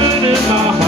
in my heart.